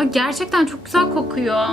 Ay, gerçekten çok güzel kokuyor.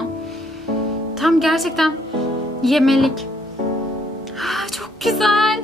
Tam gerçekten yemelik. Ah, çok güzel.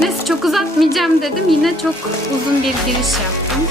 Neyse çok uzatmayacağım dedim. Yine çok uzun bir giriş yaptım.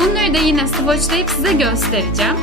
Bunları da yine swatchlayıp size göstereceğim.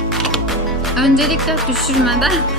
Öncelikle düşürmeden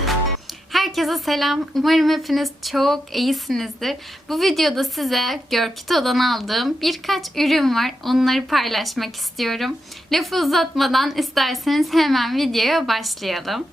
Herkese selam. Umarım hepiniz çok iyisinizdir. Bu videoda size Görkito'dan aldığım birkaç ürün var. Onları paylaşmak istiyorum. Lafı uzatmadan isterseniz hemen videoya başlayalım.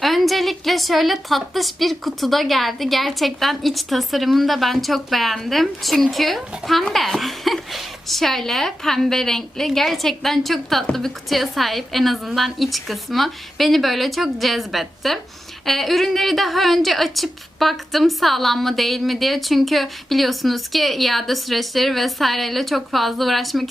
Öncelikle şöyle tatlış bir kutuda geldi. Gerçekten iç tasarımını da ben çok beğendim. Çünkü pembe. şöyle pembe renkli. Gerçekten çok tatlı bir kutuya sahip. En azından iç kısmı beni böyle çok cezbetti. Ee, ürünleri daha önce açıp baktım sağlam mı değil mi diye. Çünkü biliyorsunuz ki iade süreçleri vesaireyle çok fazla uğraşmak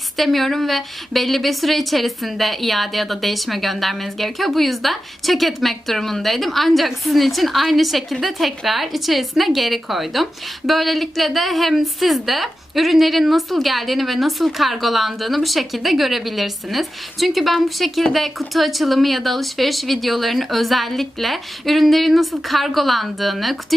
istemiyorum ve belli bir süre içerisinde iade ya da değişime göndermeniz gerekiyor. Bu yüzden çek etmek durumundaydım. Ancak sizin için aynı şekilde tekrar içerisine geri koydum. Böylelikle de hem siz de ürünlerin nasıl geldiğini ve nasıl kargolandığını bu şekilde görebilirsiniz. Çünkü ben bu şekilde kutu açılımı ya da alışveriş videolarını özellikle ürünlerin nasıl kargolandığını, kutu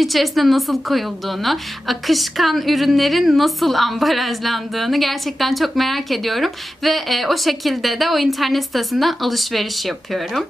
içerisine nasıl koyulduğunu, akışkan ürünlerin nasıl ambalajlandığını gerçekten çok merak ediyorum ve e, o şekilde de o internet sitesinden alışveriş yapıyorum.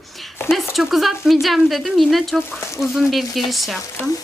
Neyse çok uzatmayacağım dedim. Yine çok uzun bir giriş yaptım.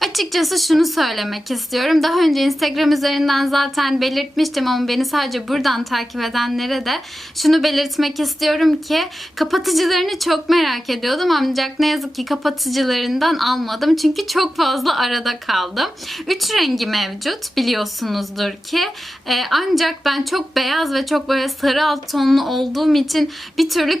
Açıkçası şunu söylemek istiyorum. Daha önce Instagram üzerinden zaten belirtmiştim ama beni sadece buradan takip edenlere de şunu belirtmek istiyorum ki kapatıcılarını çok merak ediyordum ancak ne yazık ki kapatıcılarından almadım. Çünkü çok fazla arada kaldım. Üç rengi mevcut biliyorsunuzdur ki. Ee, ancak ben çok beyaz ve çok böyle sarı alt tonlu olduğum için bir türlü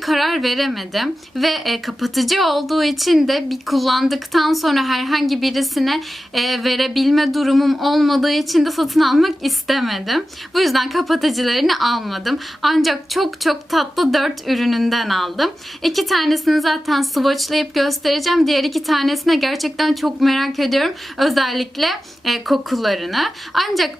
karar veremedim. Ve e, kapatıcı olduğu için de bir kullandıktan sonra herhangi birisine e, verebilme durumum olmadığı için de satın almak istemedim. Bu yüzden kapatıcılarını almadım. Ancak çok çok tatlı 4 ürününden aldım. İki tanesini zaten swatchlayıp göstereceğim. Diğer iki tanesine gerçekten çok merak ediyorum. Özellikle e, kokularını. Ancak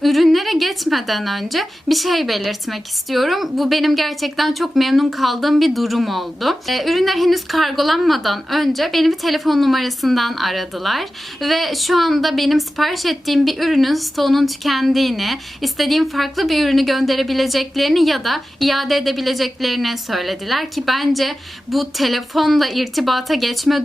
ürünlere geçmeden önce bir şey belirtmek istiyorum. Bu benim gerçekten çok memnun kaldığım bir durum oldu. E, ürünler henüz kargolanmadan önce beni bir telefon numarasından aradılar ve şu anda benim sipariş ettiğim bir ürünün stoğunun tükendiğini, istediğim farklı bir ürünü gönderebileceklerini ya da iade edebileceklerini söylediler ki bence bu telefonla irtibata geçme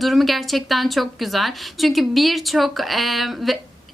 durumu gerçekten çok güzel. Çünkü birçok e,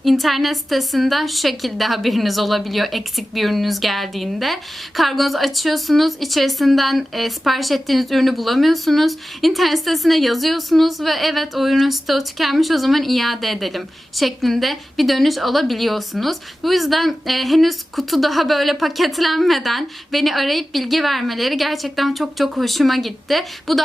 İnternet sitesinden şu şekilde haberiniz olabiliyor eksik bir ürününüz geldiğinde. Kargonuzu açıyorsunuz, içerisinden e, sipariş ettiğiniz ürünü bulamıyorsunuz. İnternet sitesine yazıyorsunuz ve evet o ürünün stoğu tükenmiş o zaman iade edelim şeklinde bir dönüş alabiliyorsunuz. Bu yüzden e, henüz kutu daha böyle paketlenmeden beni arayıp bilgi vermeleri gerçekten çok çok hoşuma gitti. Bu da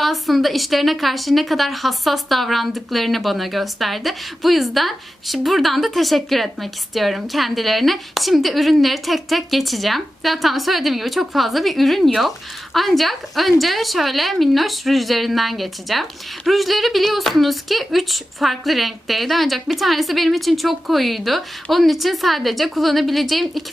aslında işlerine karşı ne kadar hassas davrandıklarını bana gösterdi. Bu yüzden şimdi buradan da teşekkür etmek istiyorum kendilerine. Şimdi ürünleri tek tek geçeceğim. Zaten söylediğim gibi çok fazla bir ürün yok. Ancak önce şöyle minnoş rujlarından geçeceğim. Rujları biliyorsunuz ki 3 farklı renkteydi. Ancak bir tanesi benim için çok koyuydu. Onun için sadece kullanabileceğim iki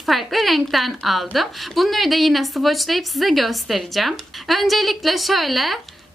farklı renkten aldım. Bunları da yine swatchlayıp size göstereceğim. Öncelikle şöyle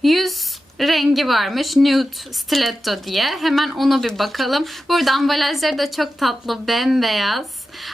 100 rengi varmış. Nude Stiletto diye. Hemen ona bir bakalım. Burada ambalajları da çok tatlı. Bembeyaz.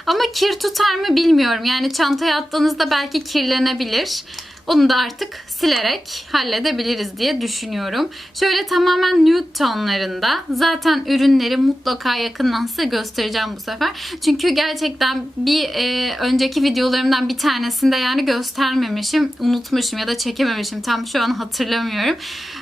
Ama kir tutar mı bilmiyorum. Yani çantaya attığınızda belki kirlenebilir. Onu da artık silerek halledebiliriz diye düşünüyorum. Şöyle tamamen nude tonlarında. Zaten ürünleri mutlaka yakından size göstereceğim bu sefer. Çünkü gerçekten bir e, önceki videolarımdan bir tanesinde yani göstermemişim. Unutmuşum ya da çekememişim. Tam şu an hatırlamıyorum.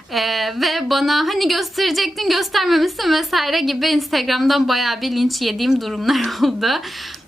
E, ve bana hani gösterecektin göstermemişsin vesaire gibi Instagram'dan bayağı bir linç yediğim durumlar oldu.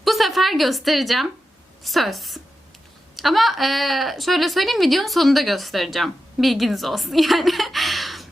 Bu sefer göstereceğim. Söz. Ama e, şöyle söyleyeyim videonun sonunda göstereceğim. Bilginiz olsun yani.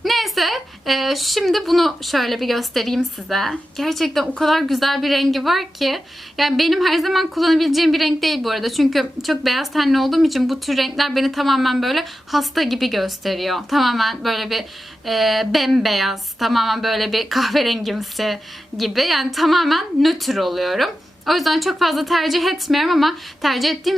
Neyse e, şimdi bunu şöyle bir göstereyim size. Gerçekten o kadar güzel bir rengi var ki. Yani benim her zaman kullanabileceğim bir renk değil bu arada. Çünkü çok beyaz tenli olduğum için bu tür renkler beni tamamen böyle hasta gibi gösteriyor. Tamamen böyle bir e, bembeyaz, tamamen böyle bir kahverengimsi gibi. Yani tamamen nötr oluyorum. O yüzden çok fazla tercih etmiyorum ama tercih ettiğim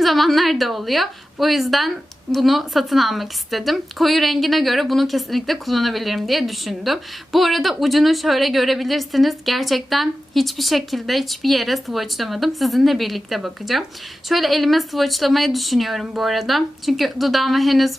zamanlar da oluyor. O yüzden bunu satın almak istedim. Koyu rengine göre bunu kesinlikle kullanabilirim diye düşündüm. Bu arada ucunu şöyle görebilirsiniz. Gerçekten hiçbir şekilde hiçbir yere swatchlamadım. Sizinle birlikte bakacağım. Şöyle elime swatchlamayı düşünüyorum bu arada. Çünkü dudağıma henüz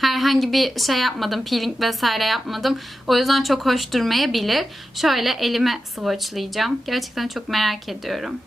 herhangi bir şey yapmadım. Peeling vesaire yapmadım. O yüzden çok hoş durmayabilir. Şöyle elime swatchlayacağım. Gerçekten çok merak ediyorum.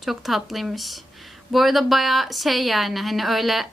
Çok tatlıymış. Bu arada baya şey yani hani öyle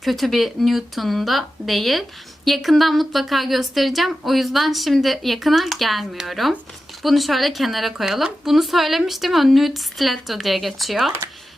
kötü bir nude tonunda değil. Yakından mutlaka göstereceğim. O yüzden şimdi yakına gelmiyorum. Bunu şöyle kenara koyalım. Bunu söylemiştim o nude stiletto diye geçiyor.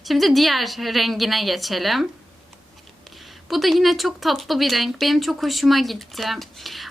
Şimdi diğer rengine geçelim. Bu da yine çok tatlı bir renk. Benim çok hoşuma gitti.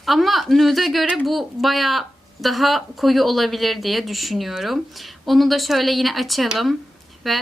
Ama nude'e göre bu baya daha koyu olabilir diye düşünüyorum. Onu da şöyle yine açalım ve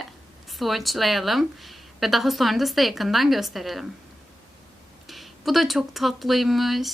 swatchlayalım. Ve daha sonra da size yakından gösterelim. Bu da çok tatlıymış.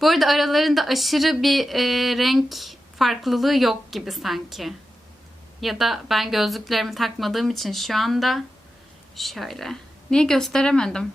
Bu arada aralarında aşırı bir e, renk farklılığı yok gibi sanki. Ya da ben gözlüklerimi takmadığım için şu anda şöyle. Niye gösteremedim?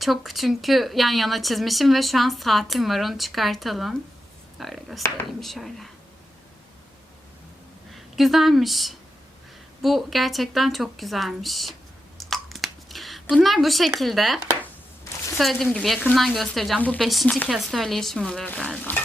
Çok çünkü yan yana çizmişim ve şu an saatim var. Onu çıkartalım. Böyle göstereyim şöyle. Güzelmiş. Bu gerçekten çok güzelmiş. Bunlar bu şekilde. Söylediğim gibi yakından göstereceğim. Bu beşinci kez söyleyişim oluyor galiba.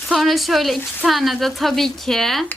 Sonra şöyle iki tane de tabii ki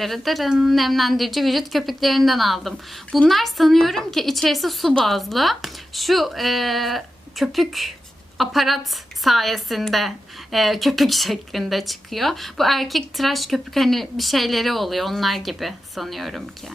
Dırıdırın nemlendirici vücut köpüklerinden aldım. Bunlar sanıyorum ki içerisi su bazlı. Şu e, köpük aparat sayesinde e, köpük şeklinde çıkıyor. Bu erkek tıraş köpük hani bir şeyleri oluyor onlar gibi sanıyorum ki.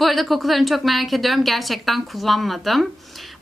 Bu arada kokularını çok merak ediyorum. Gerçekten kullanmadım.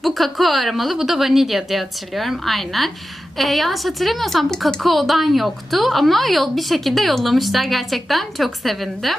Bu kakao aromalı, bu da vanilya diye hatırlıyorum. Aynen. Ee, yanlış hatırlamıyorsam bu kakaodan yoktu ama yol bir şekilde yollamışlar. Gerçekten çok sevindim.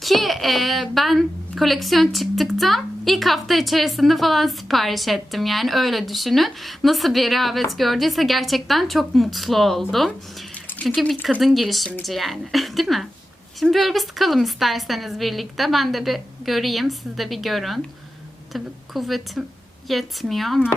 Ki e, ben koleksiyon çıktıktan ilk hafta içerisinde falan sipariş ettim. Yani öyle düşünün. Nasıl bir rağbet gördüyse gerçekten çok mutlu oldum. Çünkü bir kadın girişimci yani. Değil mi? Şimdi böyle bir sıkalım isterseniz birlikte. Ben de bir göreyim. Siz de bir görün. Tabii kuvvetim yetmiyor ama.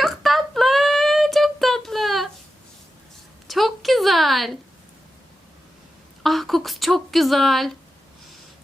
Çok tatlı. Çok tatlı. Çok güzel. Ah kokusu çok güzel.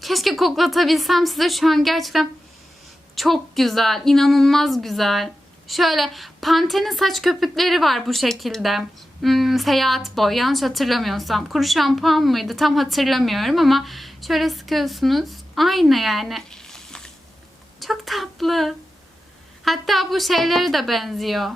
Keşke koklatabilsem size şu an gerçekten çok güzel. inanılmaz güzel. Şöyle Pantene'in saç köpükleri var bu şekilde. Hmm, seyahat boy yanlış hatırlamıyorsam. Kuru şampuan mıydı tam hatırlamıyorum ama şöyle sıkıyorsunuz. Aynı yani. Çok tatlı. Hatta bu şeyleri de benziyor.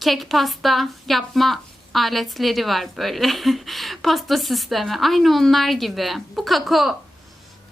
Kek pasta yapma aletleri var böyle. pasta sistemi. Aynı onlar gibi. Bu kakao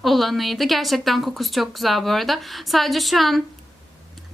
olanıydı. Gerçekten kokusu çok güzel bu arada. Sadece şu an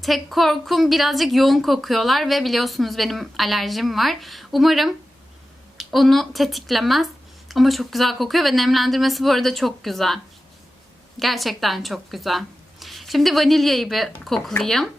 tek korkum birazcık yoğun kokuyorlar ve biliyorsunuz benim alerjim var. Umarım onu tetiklemez. Ama çok güzel kokuyor ve nemlendirmesi bu arada çok güzel. Gerçekten çok güzel. Şimdi vanilyayı bir koklayayım.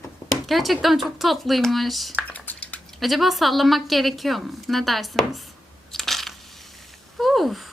Gerçekten çok tatlıymış. Acaba sallamak gerekiyor mu? Ne dersiniz? Uf.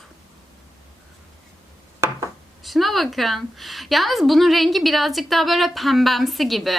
Şuna bakın. Yalnız bunun rengi birazcık daha böyle pembemsi gibi.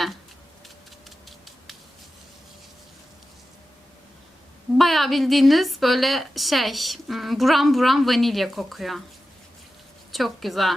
Bayağı bildiğiniz böyle şey hmm, buram buram vanilya kokuyor. Çok güzel.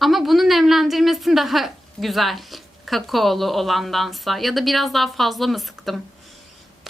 Ama bunun nemlendirmesi daha güzel. Kakaolu olandansa. Ya da biraz daha fazla mı sıktım?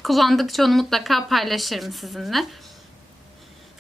Kullandıkça onu mutlaka paylaşırım sizinle.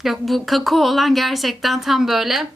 Yok bu kakao olan gerçekten tam böyle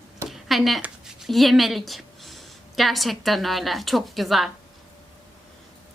hani yemelik. Gerçekten öyle. Çok güzel.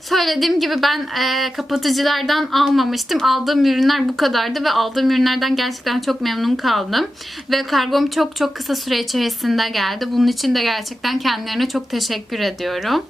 Söylediğim gibi ben e, kapatıcılardan almamıştım. Aldığım ürünler bu kadardı ve aldığım ürünlerden gerçekten çok memnun kaldım. Ve kargom çok çok kısa süre içerisinde geldi. Bunun için de gerçekten kendilerine çok teşekkür ediyorum.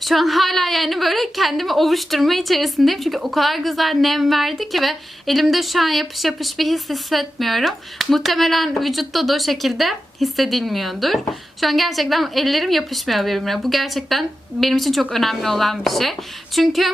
Şu an hala yani böyle kendimi ovuşturma içerisindeyim. Çünkü o kadar güzel nem verdi ki ve elimde şu an yapış yapış bir his hissetmiyorum. Muhtemelen vücutta da o şekilde hissedilmiyordur. Şu an gerçekten ellerim yapışmıyor birbirine. Bu gerçekten benim için çok önemli olan bir şey. Çünkü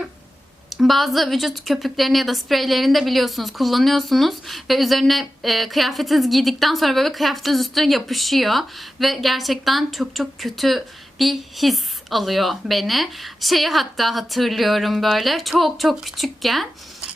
bazı vücut köpüklerini ya da spreylerini de biliyorsunuz kullanıyorsunuz ve üzerine e, kıyafetinizi giydikten sonra böyle kıyafetiniz üstüne yapışıyor ve gerçekten çok çok kötü bir his alıyor beni. Şeyi hatta hatırlıyorum böyle çok çok küçükken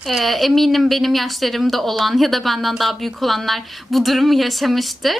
e, eminim benim yaşlarımda olan ya da benden daha büyük olanlar bu durumu yaşamıştır.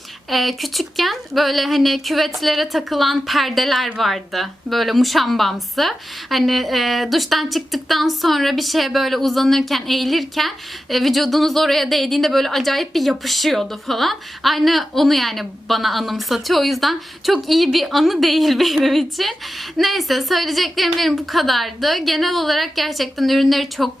E, küçükken böyle hani küvetlere takılan perdeler vardı. Böyle muşambamsı. Hani e, duştan çıktıktan sonra bir şeye böyle uzanırken, eğilirken e, vücudunuz oraya değdiğinde böyle acayip bir yapışıyordu falan. Aynı onu yani bana anımsatıyor. O yüzden çok iyi bir anı değil benim için. Neyse söyleyeceklerim benim bu kadardı. Genel olarak gerçekten ürünleri çok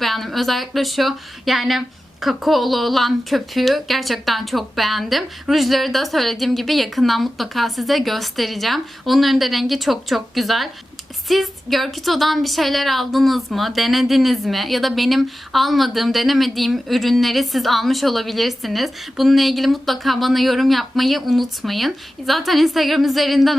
beğendim. Özellikle şu yani kakaolu olan köpüğü gerçekten çok beğendim. Rujları da söylediğim gibi yakından mutlaka size göstereceğim. Onların da rengi çok çok güzel. Siz Görkito'dan bir şeyler aldınız mı? Denediniz mi? Ya da benim almadığım, denemediğim ürünleri siz almış olabilirsiniz. Bununla ilgili mutlaka bana yorum yapmayı unutmayın. Zaten Instagram üzerinden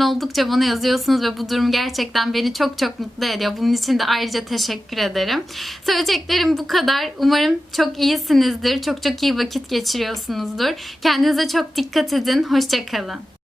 oldukça bana yazıyorsunuz ve bu durum gerçekten beni çok çok mutlu ediyor. Bunun için de ayrıca teşekkür ederim. Söyleyeceklerim bu kadar. Umarım çok iyisinizdir. Çok çok iyi vakit geçiriyorsunuzdur. Kendinize çok dikkat edin. Hoşçakalın.